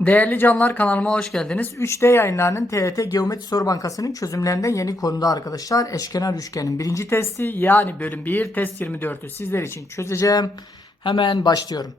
Değerli canlar kanalıma hoş geldiniz. 3D yayınlarının TYT Geometri Soru Bankası'nın çözümlerinden yeni konuda arkadaşlar. Eşkenar üçgenin birinci testi yani bölüm 1 test 24'ü sizler için çözeceğim. Hemen başlıyorum.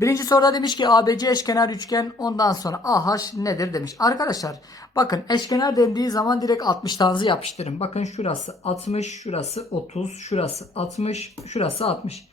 Birinci soruda demiş ki ABC eşkenar üçgen ondan sonra AH nedir demiş. Arkadaşlar bakın eşkenar dendiği zaman direkt 60 tanesi yapıştırın. Bakın şurası 60, şurası 30, şurası 60, şurası 60.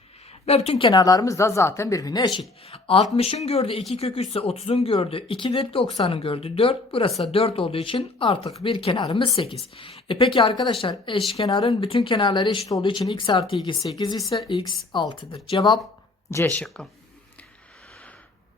Ve bütün kenarlarımız da zaten birbirine eşit. 60'ın gördüğü 2 kök 3 ise 30'un gördüğü 2'dir. 90'ın gördüğü 4. Burası 4 olduğu için artık bir kenarımız 8. E peki arkadaşlar eşkenarın bütün kenarları eşit olduğu için x artı 2 8 ise x 6'dır. Cevap C şıkkı.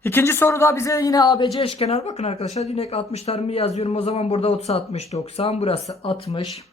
İkinci soruda bize yine ABC eşkenar. Bakın arkadaşlar yine 60'larımı yazıyorum. O zaman burada 30 60 90. Burası 60.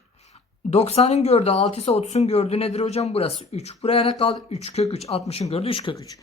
90'ın gördüğü 6 ise 30'un gördüğü nedir hocam? Burası 3. Buraya ne kaldı? 3 kök 3. 60'ın gördüğü 3 kök 3.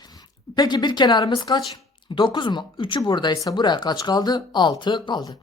Peki bir kenarımız kaç? 9 mu? 3'ü buradaysa buraya kaç kaldı? 6 kaldı.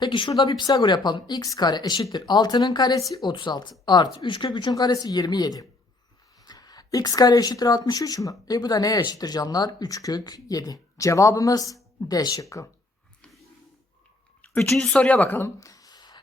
Peki şurada bir Pisagor yapalım. x kare eşittir. 6'nın karesi 36 artı 3 kök 3'ün karesi 27. x kare eşittir 63 mü? E bu da neye eşittir canlar? 3 kök 7. Cevabımız D şıkkı. Üçüncü soruya bakalım.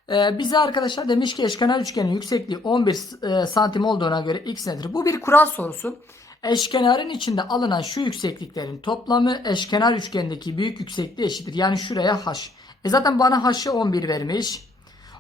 Ee, bize arkadaşlar demiş ki eşkenar üçgenin yüksekliği 11 e, santim olduğuna göre x nedir? Bu bir kural sorusu. Eşkenarın içinde alınan şu yüksekliklerin toplamı eşkenar üçgendeki büyük yüksekliği eşittir. Yani şuraya h. E zaten bana h'ı 11 vermiş.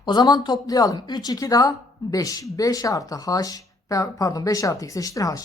O zaman toplayalım. 3 2 daha 5. 5 artı h pardon 5 artı x eşittir h.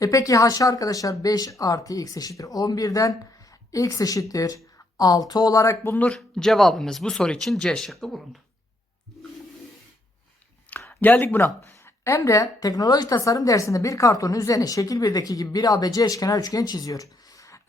E peki h arkadaşlar 5 artı x eşittir 11'den x eşittir 6 olarak bulunur. Cevabımız bu soru için C şıkkı bulundu. Geldik buna. Emre teknoloji tasarım dersinde bir kartonun üzerine şekil 1'deki gibi bir ABC eşkenar üçgen çiziyor.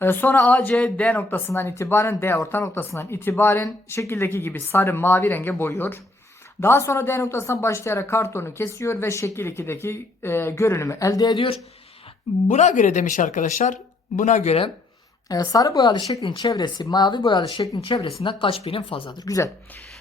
Ee, Sonra AC D noktasından itibaren D orta noktasından itibaren şekildeki gibi sarı mavi renge boyuyor. Daha sonra D noktasından başlayarak kartonu kesiyor ve şekil 2'deki e, görünümü elde ediyor. Buna göre demiş arkadaşlar. Buna göre e, sarı boyalı şeklin çevresi mavi boyalı şeklin çevresinden kaç birim fazladır? Güzel.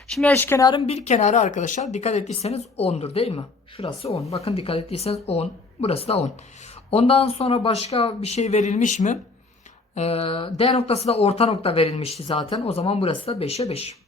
Şimdi eşkenarın bir kenarı arkadaşlar dikkat ettiyseniz 10'dur değil mi? Şurası 10. Bakın dikkat ettiyseniz 10. Burası da 10. Ondan sonra başka bir şey verilmiş mi? Ee, D noktası da orta nokta verilmişti zaten. O zaman burası da 5'e 5.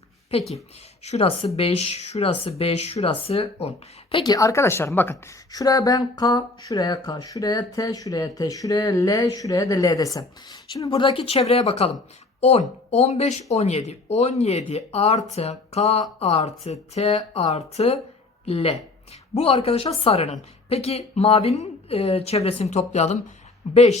Peki. Şurası 5, şurası 5, şurası 10. Peki arkadaşlar bakın. Şuraya ben K, şuraya K, şuraya T, şuraya T, şuraya L, şuraya da L desem. Şimdi buradaki çevreye bakalım. 10, 15, 17. 17 artı K artı T artı L. Bu arkadaşlar sarının. Peki mavinin e, çevresini toplayalım. 5,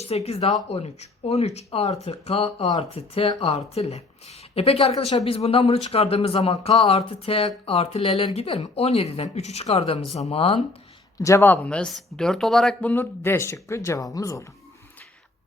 8 daha 13. 13 artı K artı T artı L. E peki arkadaşlar biz bundan bunu çıkardığımız zaman K artı T artı L'ler gider mi? 17'den 3'ü çıkardığımız zaman cevabımız 4 olarak bulunur. D şıkkı cevabımız olur.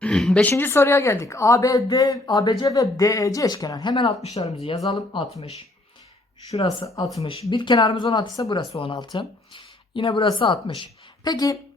Beşinci soruya geldik. ABD, ABC ve DEC eşkenar. Hemen 60'larımızı yazalım. 60. Şurası 60. Bir kenarımız 16 ise burası 16. Yine burası 60. Peki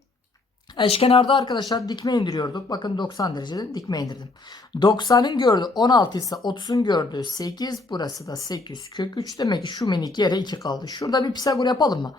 eşkenarda arkadaşlar dikme indiriyorduk. Bakın 90 dereceden dikme indirdim. 90'ın gördüğü 16 ise 30'un gördüğü 8. Burası da 8 kök 3. Demek ki şu minik yere 2 kaldı. Şurada bir Pisagor yapalım mı?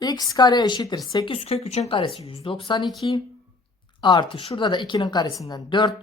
x kare eşittir. 8 kök 3'ün karesi 192. Artı şurada da 2'nin karesinden 4.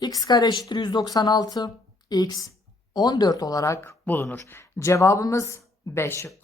x kare eşittir 196. x 14 olarak bulunur. Cevabımız 5 şıkkı.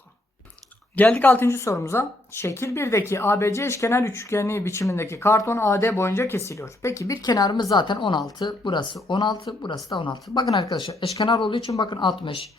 Geldik 6. sorumuza. Şekil 1'deki ABC eşkenar üçgeni biçimindeki karton AD boyunca kesiliyor. Peki bir kenarımız zaten 16. Burası 16. Burası da 16. Bakın arkadaşlar eşkenar olduğu için bakın 60.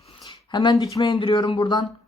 Hemen dikme indiriyorum buradan.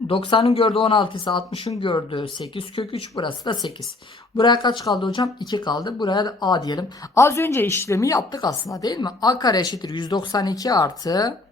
90'ın gördüğü 16 ise 60'ın gördüğü 8 kök 3 burası da 8. Buraya kaç kaldı hocam? 2 kaldı. Buraya da A diyelim. Az önce işlemi yaptık aslında değil mi? A kare eşittir 192 artı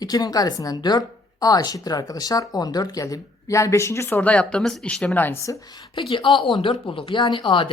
2'nin karesinden 4. A eşittir arkadaşlar 14 geldi. Yani 5. soruda yaptığımız işlemin aynısı. Peki A 14 bulduk. Yani AD.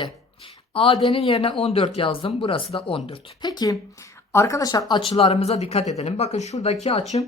AD'nin yerine 14 yazdım. Burası da 14. Peki arkadaşlar açılarımıza dikkat edelim. Bakın şuradaki açım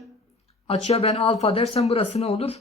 açıya ben alfa dersem burası ne olur?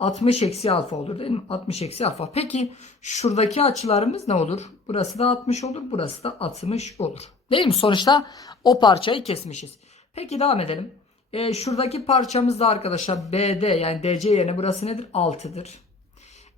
60 eksi alfa olur değil mi? 60 eksi alfa. Peki şuradaki açılarımız ne olur? Burası da 60 olur. Burası da 60 olur. Değil mi? Sonuçta o parçayı kesmişiz. Peki devam edelim. E, şuradaki parçamız da arkadaşlar BD yani DC yerine burası nedir? 6'dır.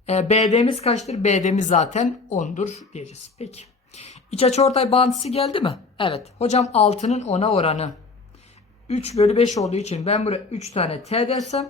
E, BD'miz kaçtır? BD'miz zaten 10'dur diyeceğiz. Peki. İç açı ortay bağıntısı geldi mi? Evet. Hocam 6'nın 10'a oranı 3 bölü 5 olduğu için ben buraya 3 tane t dersem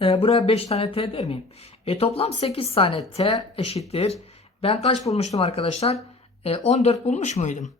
e, buraya 5 tane t der miyim? E, toplam 8 tane t eşittir. Ben kaç bulmuştum arkadaşlar? E, 14 bulmuş muydum?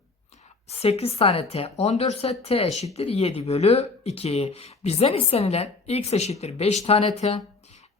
8 tane t 14 ise t eşittir 7 bölü 2. Bizden istenilen x eşittir 5 tane t.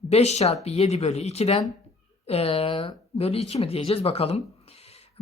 5 çarpı 7 bölü 2'den e, bölü 2 mi diyeceğiz bakalım.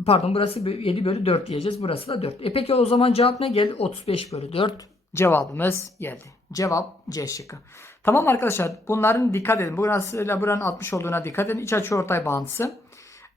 Pardon burası 7 bölü 4 diyeceğiz. Burası da 4. E peki o zaman cevap ne geldi? 35 bölü 4 cevabımız geldi. Cevap C şıkkı. Tamam arkadaşlar bunların dikkat edin. Burasıyla buranın 60 olduğuna dikkat edin. İç açı ortay bağıntısı.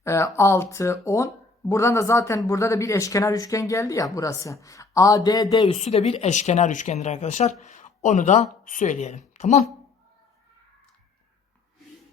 E, 6, 10. Buradan da zaten burada da bir eşkenar üçgen geldi ya burası. ADD üssü de bir eşkenar üçgendir arkadaşlar. Onu da söyleyelim. Tamam.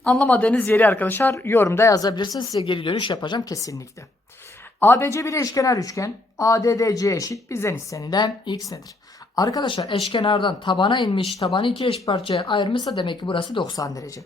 Anlamadığınız yeri arkadaşlar yorumda yazabilirsiniz. Size geri dönüş yapacağım kesinlikle. ABC bir eşkenar üçgen. ADDC eşit. Bizden istenilen x nedir? Arkadaşlar eşkenardan tabana inmiş. Tabanı iki eş parçaya ayırmışsa demek ki burası 90 derece.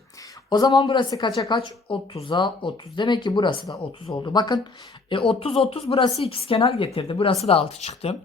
O zaman burası kaça kaç? 30'a 30. Demek ki burası da 30 oldu. Bakın e, 30 30 burası ikizkenar getirdi. Burası da 6 çıktı.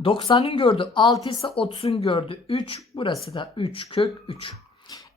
90'ın gördü 6 ise 30'un gördü 3. Burası da 3 kök 3.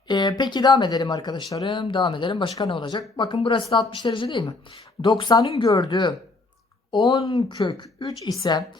E, peki devam edelim arkadaşlarım. Devam edelim. Başka ne olacak? Bakın burası da 60 derece değil mi? 90'ın gördüğü 10 kök 3 ise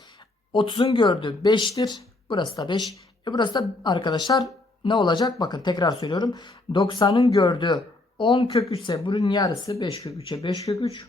30'un gördüğü 5'tir. Burası da 5. E burası da arkadaşlar ne olacak? Bakın tekrar söylüyorum. 90'ın gördüğü 10 kök 3 ise bunun yarısı 5 kök 3'e 5 kök 3.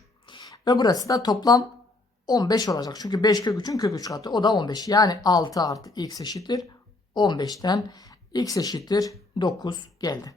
Ve burası da toplam 15 olacak. Çünkü 5 kök 3'ün kök 3 katı. O da 15. Yani 6 artı x eşittir 15'ten x eşittir 9 geldi.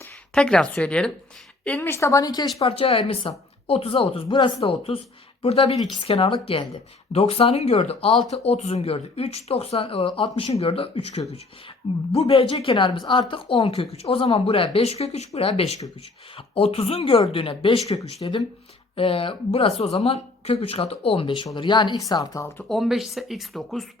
Tekrar söyleyelim. İnmiş tabanı iki eş parçaya ayırmışsam 30'a 30. Burası da 30. Burada bir ikizkenarlık geldi. 90'ın gördü 6, 30'un gördü 3, 90, 60'ın gördü 3 kök 3. Bu BC kenarımız artık 10 kök 3. O zaman buraya 5 kök 3, buraya 5 kök 3. 30'un gördüğüne 5 kök 3 dedim. Ee, burası o zaman kök 3 katı 15 olur. Yani x artı 6 15 ise x 9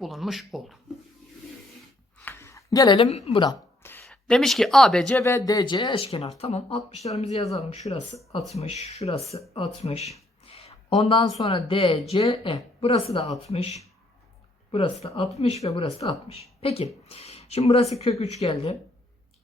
bulunmuş oldu. Gelelim buna. Demiş ki ABC ve DC eşkenar. Tamam 60'larımızı yazalım. Şurası 60, şurası 60. Ondan sonra DCE. Burası da 60. Burası da 60 ve burası da 60. Peki. Şimdi burası kök 3 geldi.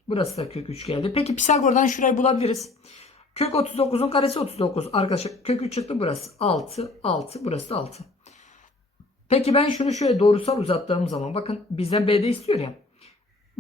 Burası da kök 3 geldi. Peki Pisagor'dan şurayı bulabiliriz. Kök 39'un karesi 39. Arkadaşlar kök 3 çıktı burası. 6, 6. Burası da 6. Peki ben şunu şöyle doğrusal uzattığım zaman bakın bizden BD istiyor ya.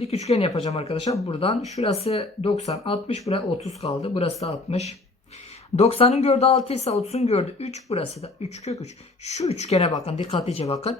Dik üçgen yapacağım arkadaşlar. Buradan şurası 90, 60. Buraya 30 kaldı. Burası da 60. 90'ın gördüğü 6 ise 30'un gördüğü 3. Burası da 3 kök 3. Şu üçgene bakın. Dikkatlice bakın.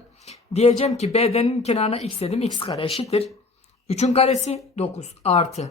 Diyeceğim ki BD'nin kenarına x dedim. x kare eşittir. 3'ün karesi 9 artı.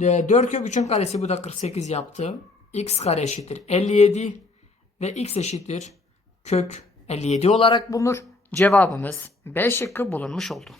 4 kök 3'ün karesi bu da 48 yaptı. x kare eşittir 57 ve x eşittir kök 57 olarak bulunur. Cevabımız B şıkkı bulunmuş oldu.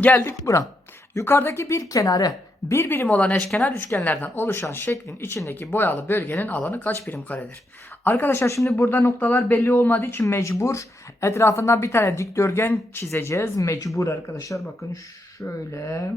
Geldik buna. Yukarıdaki bir kenarı bir birim olan eşkenar üçgenlerden oluşan şeklin içindeki boyalı bölgenin alanı kaç birim karedir? Arkadaşlar şimdi burada noktalar belli olmadığı için mecbur etrafından bir tane dikdörtgen çizeceğiz. Mecbur arkadaşlar bakın şöyle.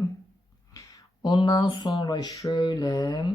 Ondan sonra şöyle.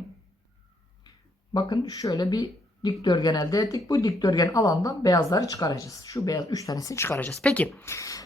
Bakın şöyle bir dikdörtgen elde ettik. Bu dikdörtgen alandan beyazları çıkaracağız. Şu beyaz 3 tanesini çıkaracağız. Peki.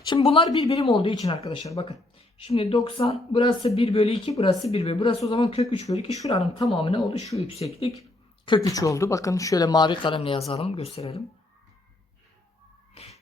Şimdi bunlar bir birim olduğu için arkadaşlar bakın. Şimdi 90 burası 1 bölü 2 burası 1 bölü. Burası o zaman kök 3 bölü 2 şuranın tamamı ne oldu? Şu yükseklik kök 3 oldu. Bakın şöyle mavi kalemle yazalım gösterelim.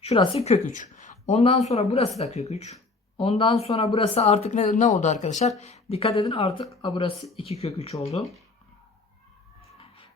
Şurası kök 3. Ondan sonra burası da kök 3. Ondan sonra burası artık ne, ne oldu arkadaşlar? Dikkat edin artık burası 2 kök 3 oldu.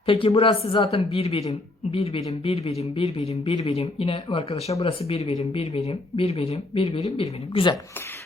Peki burası zaten 1 birim, 1 birim, 1 birim, 1 birim, 1 birim. Yine arkadaşlar burası 1 birim, 1 birim, 1 birim, 1 birim, 1 birim. Güzel.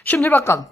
Şimdi bakalım.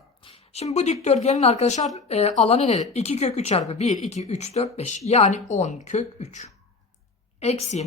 Şimdi bu dikdörtgenin arkadaşlar e, alanı nedir? 2 kök 3 çarpı 1, 2, 3, 4, 5. Yani 10 kök 3. Eksi.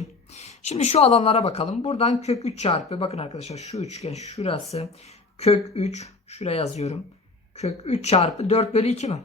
Şimdi şu alanlara bakalım. Buradan kök 3 çarpı. Bakın arkadaşlar şu üçgen şurası. Kök 3. Şuraya yazıyorum. Kök 3 çarpı 4 bölü 2 mi?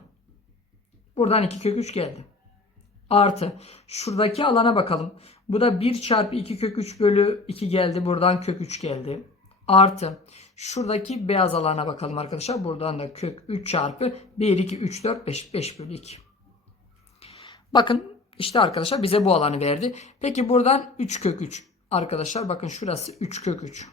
Buradan 2 kök 3 geldi. Artı. Şuradaki alana bakalım. Bu da 1 çarpı 2 kök 3 bölü 2 geldi. Buradan kök 3 geldi. Artı. Şuradaki beyaz alana bakalım arkadaşlar. Buradan da kök 3 çarpı 1, 2, 3, 4, 5. 5 bölü 2. Bakın işte arkadaşlar bize bu alanı verdi. Peki buradan 3 kök 3. Arkadaşlar bakın şurası 3 kök 3.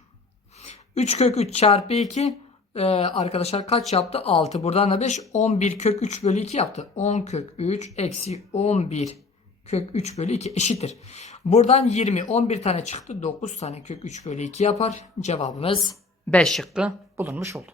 3 kök 3 çarpı 2 ee, arkadaşlar kaç yaptı? 6. Buradan da 5. 11 kök 3 bölü 2 yaptı. 10 kök 3 eksi 11 kök 3 bölü 2 eşittir. Buradan 20. 11 tane çıktı. 9 tane kök 3 bölü 2 yapar. Cevabımız 5 şıkkı bulunmuş oldu.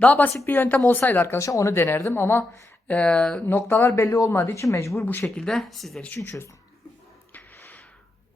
Daha basit bir yöntem olsaydı arkadaşlar onu denerdim ama e, noktalar belli olmadığı için mecbur bu şekilde sizler için çözdüm.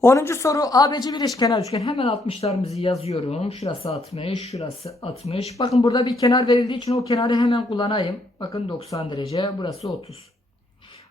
10. soru ABC bir eşkenar üçgen. Hemen 60'larımızı yazıyorum. Şurası 60, şurası 60. Bakın burada bir kenar verildiği için o kenarı hemen kullanayım. Bakın 90 derece. Burası 30.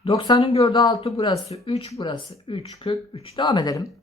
90'ın gördüğü 6 burası 3 burası 3 kök 3. Devam edelim.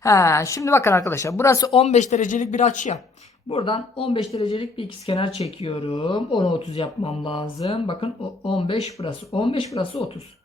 He, şimdi bakın arkadaşlar burası 15 derecelik bir açı ya. Buradan 15 derecelik bir ikizkenar çekiyorum. 10'u 30 yapmam lazım. Bakın o 15 burası 15 burası 30.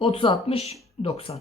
30 60 90.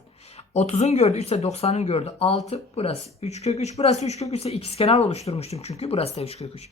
30'un gördüğü 3 ise 90'ın gördüğü 6. Burası 3 kök 3. Burası 3 kök 3 ise ikizkenar oluşturmuştum çünkü. Burası da 3 kök 3.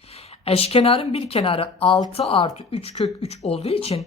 Eşkenarın bir kenarı 6 artı 3 kök 3 olduğu için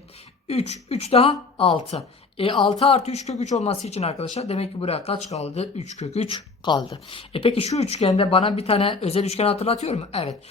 3 3 daha 6. E 6 artı 3 kök 3 olması için arkadaşlar demek ki buraya kaç kaldı? 3 kök 3 kaldı. E peki şu üçgende bana bir tane özel üçgen hatırlatıyor mu? Evet.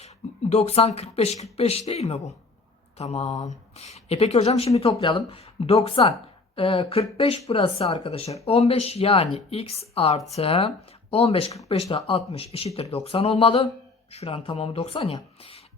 90 45 45 değil mi bu? Tamam. E peki hocam şimdi toplayalım. 90 e, 45 burası arkadaşlar 15 yani x artı 15 45 daha 60 eşittir 90 olmalı. Şuranın tamamı 90 ya.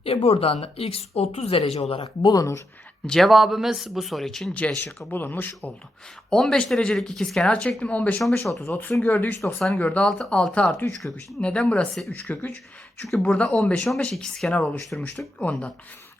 E buradan da x 30 derece olarak bulunur. Cevabımız bu soru için C şıkkı bulunmuş oldu. 15 derecelik ikizkenar çektim. 15 15 30. 30'un gördüğü 3 90'ın gördüğü 6 6 artı 3 kök 3. Neden burası 3 kök 3? Çünkü burada 15 15 ikizkenar oluşturmuştuk ondan.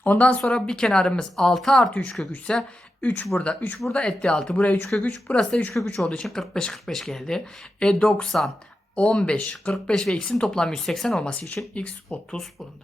Ondan sonra bir kenarımız 6 artı 3 kök 3 ise 3 burada 3 burada etti 6. Buraya 3 kök 3. Burası da 3 kök 3 olduğu için 45 45 geldi. E 90 15 45 ve x'in toplamı 180 olması için x 30 bulundu.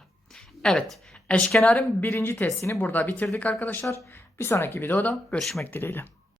Evet. Eşkenarın birinci testini burada bitirdik arkadaşlar. Bir sonraki videoda görüşmek dileğiyle.